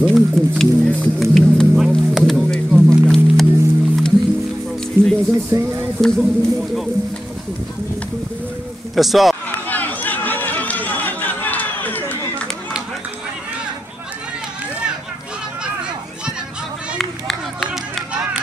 Vamos continuar esse programa. Engajação, apresentando o meu programa. Pessoal,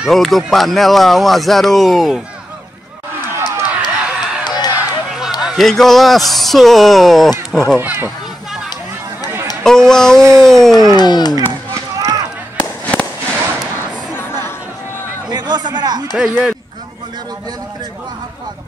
Gol do Panela 1 a 0. Que golaço! 1 a 1. Pegou, Sabará? Tem ele. O goleiro dele entregou a rapada.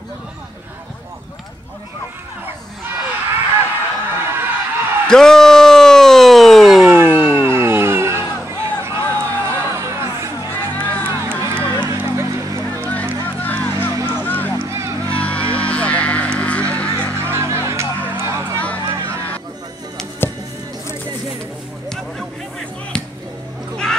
Gol!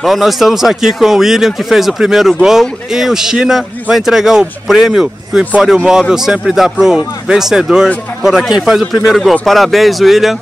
Bom, nós estamos aqui com o William, que fez o primeiro gol, e o China vai entregar o prêmio que o Empório Móvel sempre dá para o vencedor, para quem faz o primeiro gol. Parabéns, William.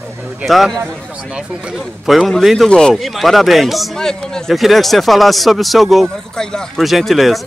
Tá? Foi um lindo gol. Parabéns. Eu queria que você falasse sobre o seu gol, por gentileza.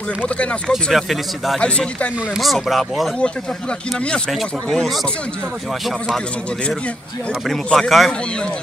Tive a felicidade ali de sobrar a bola de frente pro gol, só deu uma chapada no goleiro. Abrimos o placar,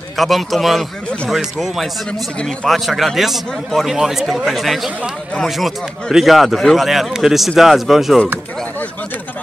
acabamos tomando dois gols, mas seguimos empate. Agradeço Empório Móveis pelo presente. Tamo junto. Obrigado, viu? Galera. Felicidades, bom jogo.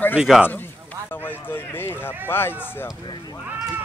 Obrigado. mais dois meses, rapaz do céu.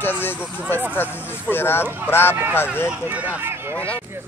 Que é nego que vai ficar desesperado, brabo com a gente, vai virar as costas.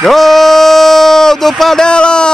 Gol do Panela!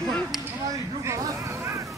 Come on, you